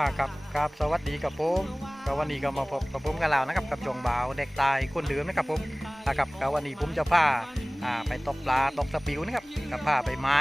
อ่าครับครับสวัสดีกับผมก็วันนี้ก็มาพบกับผมกันแล้วนะครับกับจงบ่าวเด็กตายคนเดิมนะครับผมนะครับก็วันนี้ผมจะพาอ่าไปตกปลาตกสปิวนะครับกับพาไปไม้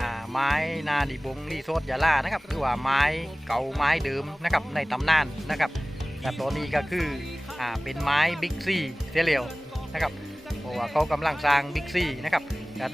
อ่าไม้นาดิบงรีโซดยาล่านะครับหรือว่าไม้เก่าไม้เดิมนะครับในตำนานนะครับแต่ตัวนี้ก็คืออ่าเป็นไม้บิ๊กซี่เสียเหลียวนะครับเพราะว่าเขากำลังสร้างบิ๊กซี่นะครับก็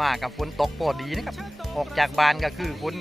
มากับฝนตกพอดีนะครับออกจากบ้านก็คือฝน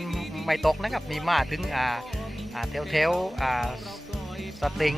ไม่ตกนะครับมีมาถึงอ่า แถวแถวสติง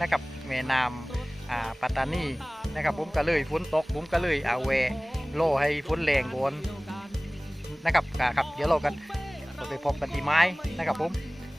นะครับแม่น้ำอ่าปัตตานีนะครับผมก็เลยฝนตกผมก็เลยเอาแวโล่ให้ฝนแรงก่อนนะครับครับเดี๋ยวเรากันไปพบกันที่ไม้นะครับผม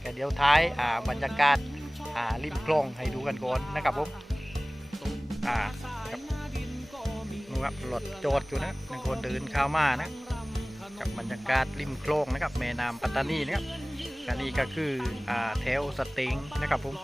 ก็เดี๋ยวท้ายาบรรยากาศาริมคลองให้ดูกันก่อนนะครับผมอ่าครับนู่นครับรถจอดอยู่นะหนึ่งคนเดินข้าวมานะกับบรรยากาศริมคลองนะครับแม่น้ำปัตตานีนะครับ อันนี้ก็คืออ่าแถวสติงนะครับผม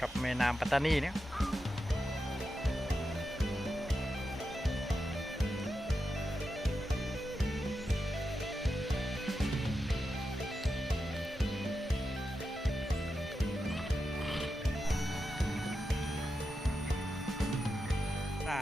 กับแม่น้ำปัตตานีเนี่ย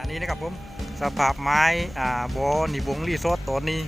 นี่นะครับผมสภาพไม้อ่าบอนิบงรีสอร์ตัวนี้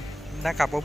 นะครับผม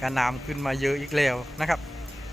กระน้ำขึ้นมาเยอะอีกแล้วนะครับ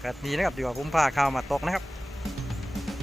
แบบนี้นะครับดีกว่าผมพาข้าวมาตกนะครับ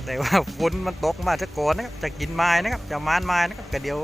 แต่ว่าฝนมันตกมาจะก่อนนะครับจะกินไม้นะครับจะมานไม้นะครับก็เดี๋ยว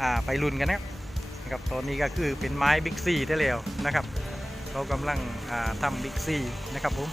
อ่าไปลุนกันนะครับนะครับตอนนี้ก็คือเป็นไม้บิ๊กซีได้แล้วนะครับเรากำลังอ่าทำบิ๊กซีนะครับผม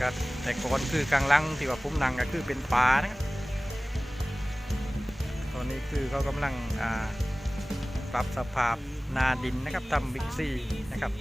ก็แต่ก่อนคือกลางลังที่ว่าผมนั่งก็คือเป็นป่านะครับ อนนี้คือเขากำลังอ่าปรับสภาพนาดินนะครับทำบิ๊กซีนะครับ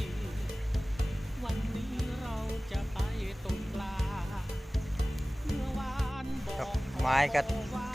ครับไม้ก็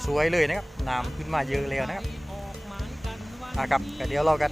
สวยเลยนะครับน้ำขึ้นมาเยอะแล้วนะครับอ่าครับก็เดี๋ยวเราก็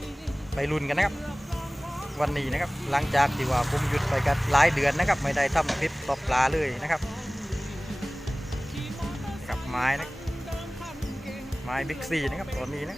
ไปลุ้นกันนะครับ วันนี้นะครับหลังจากที่ว่าผมหยุดไปกันหลายเดือนนะครับ ไม่ได้ทำคลิปตกปลาเลยนะครับกับไม้นะ ไม้บิ๊กซีนะครับตอนนี้นะ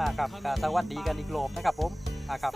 อ่าครับก็สวัสดีกันอีกรอบนะครับผมอ่าครับ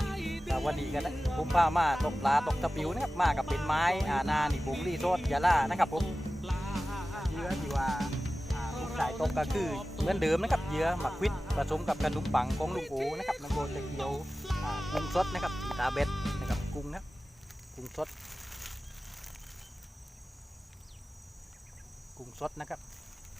สวัสดีกันนะผมพามาตกปลาตกตะปิวนะครับมากับเป็นไม้อานานี่บุงรีโซดยาล่านะครับผมเยื่อที่ว่าผมสายตกก็คือเหมือนเดิมนะครับเยื่อหมักวิทผสมกับขนมปังของลุงโอนะครับน้ำโบจะเกียวกุ้งสดนะครับตาเบ็ดนะครับกุ้งนะกุ้งสดกุ้งสดนะครับ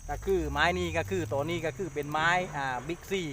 ก็คือไม้นี้ก็คือตัวนี้ก็คือเป็นไม้อ่าบิ๊กซี่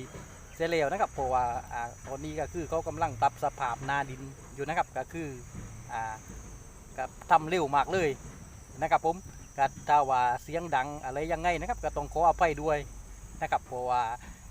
เซเลวนะครับเพราะว่าอ่าตัวนี้ก็คือเขากำลังปรับสภาพนาดินอยู่นะครับก็คืออ่าก็ทำเร็วมากเลยนะครับผมก็ถ้าว่าเสียงดังอะไรยังไงนะครับ ก็ต้องขออภัยด้วยนะครับเพราะว่า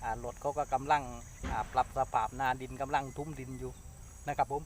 อ่ารถเขาก็กำลังอ่าปรับสภาพนาดินกำลังทุ่มดินอยู่นะครับผม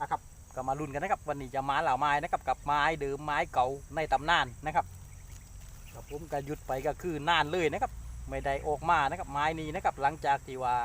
นะครับก็มาลุ้นกันนะครับ วันนี้จะมาเหล่าไม้นะครับกับไม้เดิมไม้เก่าในตำนานนะครับครับผมก็หยุดไปก็คือนานเลยนะครับ ไม่ได้ออกมานะครับไม้นี้นะครับหลังจากที่ว่า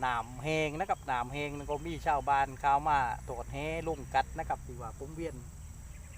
หนามแหงนะครับหนามแหงนั่นก็มีชาวบ้านเข้ามาตรวจแห่ลงกัดนะครับที่ว่าผมเวียน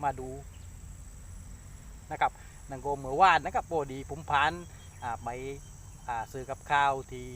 มาดูนะครับนั่นก็เมื่อวานนะครับพอดีผมผ่านไปซื้อกับข้าวที่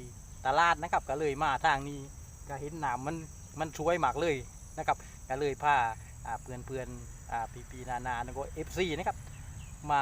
ตลาดนะครับ ก็เลยมาทางนี้ก็เห็นหนามมันมันช่วยมากเลยนะครับก็เลยพาอ่าเพื่อนเพื่อนปีปีนานานั่นก็เอฟซีนะครับ มา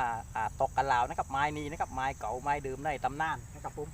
ตกกันลาวนะครับไม้นี้นะครับไม้เก่าไม้เดิมในตำนานนะครับผม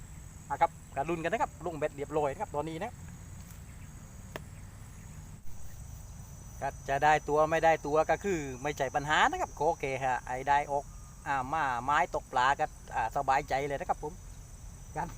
นะครับกระลุนกันนะครับลุงเบ็ดเรียบร้อยนะครับตอนนี้นะก็จะได้ตัวไม่ได้ตัวก็คือไม่ใช่ปัญหานะครับโอเคฮะไอ้ได้ออกอ่ามาไม้ตกปลาก็อ่าสบายใจเลยนะครับผมกัน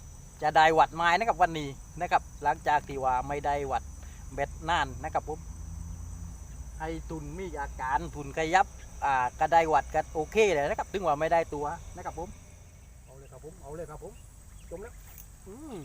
จะได้หวัดไม้นะครับวันนี้นะครับ หลังจากที่ว่าไม่ได้หวัดเบ็ดนานนะครับผมไอ้ตุนมีอาการทุนขยับ อ่าก็ได้หวัดก็โอเคเลยนะครับ ถึงว่าไม่ได้ตัวนะครับผม เอาเลยครับผม เอาเลยครับผมจมแล้วอืม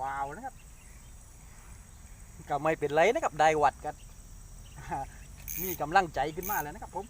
ว้าวนะครับ ก็ไม่เป็นไรนะครับ ได้หวัดกัน มีกำลังใจขึ้นมาแล้วนะครับผม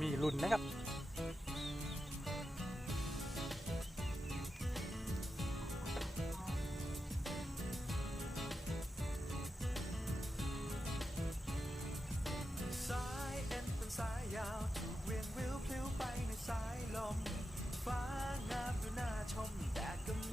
มีรุ่นนะครับ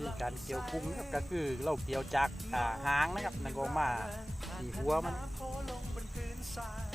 ดกำที่ลังการเกี่ยวกุ้งนะครับก็คือเราเกี่ยวจากอ่าหางนะครับนังกมาที่หัวมันน้ำโพลงบนพื้นทราย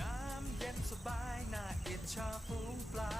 น้ำเย็นสบายน่าอิจฉาฝูงปลา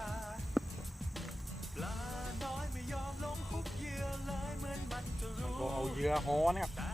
ปลาน้อยไม่ยอมลงหุบเหยื่อเลยเหมือนมันจะมันรู้ก็เอาเหยื่อฮ้อนะครับแต่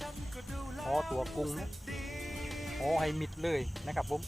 ฉันก็ดูแลฮ้อตัวกุ้งนะฮ้อให้มิดเลยนะครับผม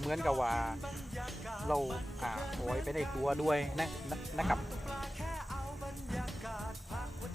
เหมือนกับว่าเราอ่าโอยไปในตัวด้วยนะนะครับ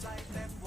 ศพั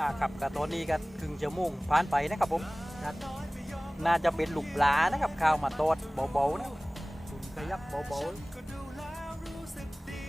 อ่าครับกับตอนนี้ก็ครึ่งชั่วโมงผ่านไปนะครับผมก็น่าจะเป็นลูกปลานะครับข้าวมาตอดเบาๆนะคุณขยับเบาก็ดูแล้วรู้สึกดี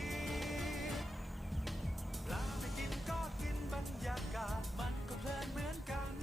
ปลาไม่กินก็กินบรรยากาศมันก็เพลินเหมือนกัน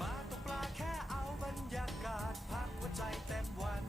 มาตกปลาแค่เอาบรรยากาศพักหัวใจเต็มวัน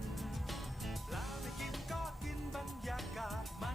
ลาไม่กินก็กินบรรยากาศมัน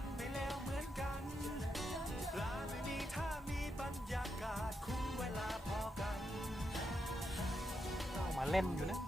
เล่นอยู่นะ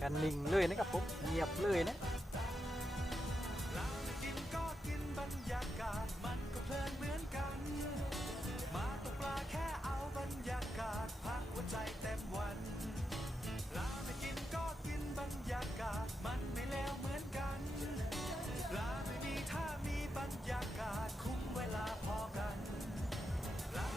กันนิ่งเลยนะครับผมเงียบเลยนะ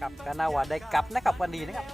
ครับก็น่าว่าได้กลับนะครับวันนี้นะครับ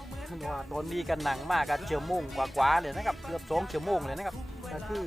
ว่าตอนนี้กันหนังมากกันเชื่อโมงกว่าๆเลยนะครับเกือบสองชั่วโมงเลยนะครับก็คือ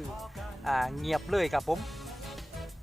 อ่าเงียบเลยครับผม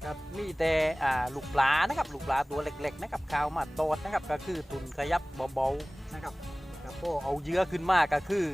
ครับมีแต่อ่าลูกปลานะครับลูกปลาตัวเล็กๆนะครับข้าวมาตอดนะครับก็คือตุนขยับเบาๆนะครับแล้วก็เอาเยื่อขึ้นมาก็คือ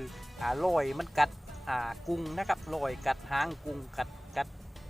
อ่าลอยมันกัดอ่ากุ้งนะครับลอยกัดหางกุ้งกัดกัด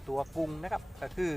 ตัวกุ้งนะครับก็คือ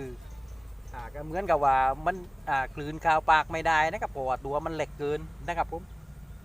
อ่าก็เหมือนกับว่ามันอ่ากลืนข้าวปากไม่ได้นะครับเพราะว่าตัวมันเล็กเกินนะครับผม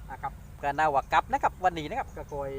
อ่าครับก็น่าว่ากลับนะครับวันนี้นะครับก็คอย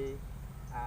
อ่า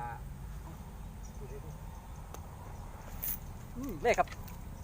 อืมเล็กครับ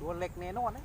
ตัวเล็กแน่นอนนะ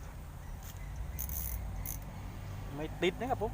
ไม่ติดนะครับผม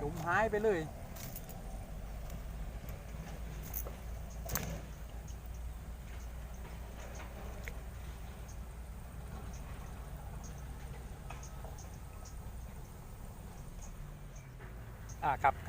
จมหายไปเลย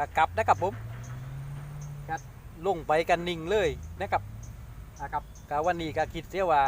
ก็กลับนะครับผมก็ลงไปกันนิ่งเลยนะครับอ่าครับก็วันนี้ก็คิดเสียว่า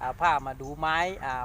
อ่าพามาดูไม้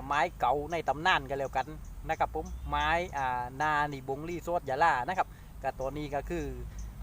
ไม้เก่าในตำนานกันแล้วกันนะครับผมไม้อ่านานิบงรีโซดยาล่านะครับก็ตัวนี้ก็คือ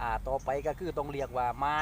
อต่อไปก็คือต้องเรียกว่าไม้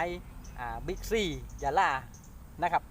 บิ๊กซี่ยาล่านะครับ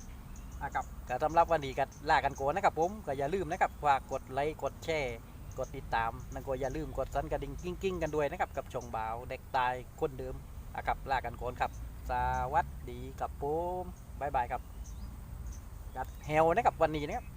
อ่าครับก็สำหรับวันนี้ก็ลากันโกนนะครับผมก็อย่าลืมนะครับฝากกดไลค์กดแชร์ กดติดตามนั่นก็อย่าลืมกดสั่นกระดิ่งกิ้งกิ้งๆกันด้วยนะครับ กับช่องบ่าวเด็กตายคนเดิมอะครับลากันโคนครับ สวัสดีกับผมบายบายครับกัดเฮลนะครับวันนี้นะครับ